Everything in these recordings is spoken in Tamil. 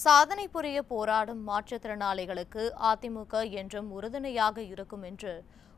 சாதனை புரிய போராடும் மாற்றுத்திறனாளிகளுக்கு அதிமுக என்றும் உறுதுணையாக இருக்கும் என்று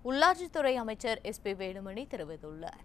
உள்ளாட்சித்துறை அமைச்சர் எஸ் பி வேலுமணி தெரிவித்துள்ளார்.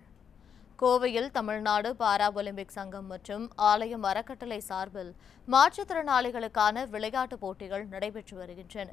கோவையில் தமிழ்நாடு பாரா ஒலிம்பிக் சங்கம் மற்றும் ஆலயம் அறக்கட்டளை சார்பில் மாற்றுத்திறனாளிகளுக்கான விளையாட்டுப் போட்டிகள் நடைபெற்று வருகின்றன.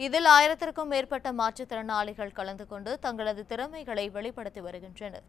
இதில் ஆயிரத்திற்கும் மேற்பட்ட மாற்றுத்திறனாளிகள் கலந்து கொண்டு தங்களது திறமைகளை வெளிப்படுத்தி வருகின்றனர்.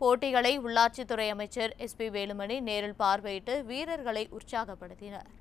போட்டிகளை உள்ளாட்சித்துறை அமைச்சர் எஸ் பி வேலுமணி நேரில் பார்வையிட்டு வீரர்களை உற்சாகப்படுத்தினார்.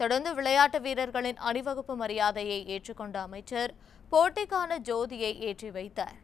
தொடர்ந்து விளையாட்டு வீரர்களின் அணிவகுப்பு மரியாதையை ஏற்றுக்கொண்ட அமைச்சர் போட்டிக்கான ஜோதியை ஏற்றி வைத்தார்.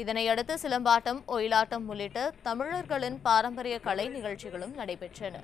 இதனையடுத்து சிலம்பாட்டம் ஒயிலாட்டம் உள்ளிட்ட தமிழர்களின் பாரம்பரிய கலை நிகழ்ச்சிகளும் நடைபெற்றன.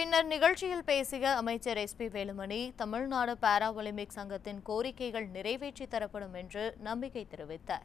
பின்னர் நிகழ்ச்சியில் பேசிய அமைச்சர் S P Velumani Tamil Nadu para Olympic சங்கத்தின் கோரிக்கைகள் நிறைவேற்றி தரப்படும் என்று நம்பிக்கை தெரிவித்தார்.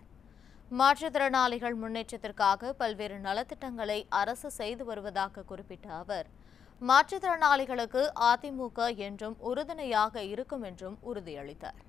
மாற்றுத்திறனாளிகள் முன்னேற்றத்திற்காக பல்வேறு நலத்திட்டங்களை அரசு செய்து வருவதாக குறிப்பிட்ட அவர் மாற்றுத்திறனாளிகளுக்கு அதிமுக என்றும் உறுதுணையாக இருக்கும் என்றும் உறுதியளித்தார்.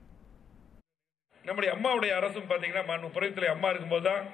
நம்முடைய அம்மாவுடைய அரசும் பார்த்தீங்கன்னா மாண்பு புறத்துறை அம்மா இருக்கும்போது தான்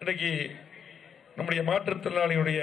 இன்றைக்கு நம்முடைய மாற்றுத்திறனாளிகளுடைய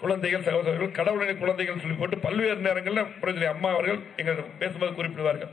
குழந்தைகள் சகோதரர்கள் கடவுளின் குழந்தைகள் சொல்லி போட்டு பல்வேறு நேரங்களில் புறத்துறை அம்மா அவர்கள் எங்கள் பேசும்போது குறிப்பிடுவார்கள்.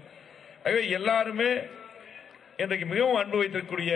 ஆகவே எல்லாருமே இன்றைக்கு மிகவும் அன்பு வைத்திருக்கக்கூடிய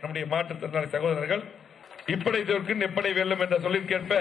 நம்முடைய மாற்றுத்திறனாளி சகோதரர்கள் இப்படை தோற்கும் எப்படி வெல்லும் என்ற சொல்லிற்கேற்ப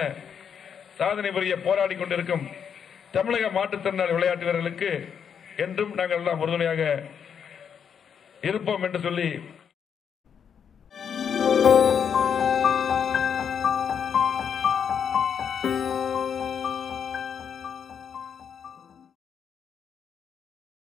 சாதனை புரிய போராடி கொண்டிருக்கும் தமிழக மாற்றுத்திறனாளி விளையாட்டு வீரர்களுக்கு என்றும் நாங்கள் எல்லாம் உறுதுணையாக இருப்போம் என்று சொல்லி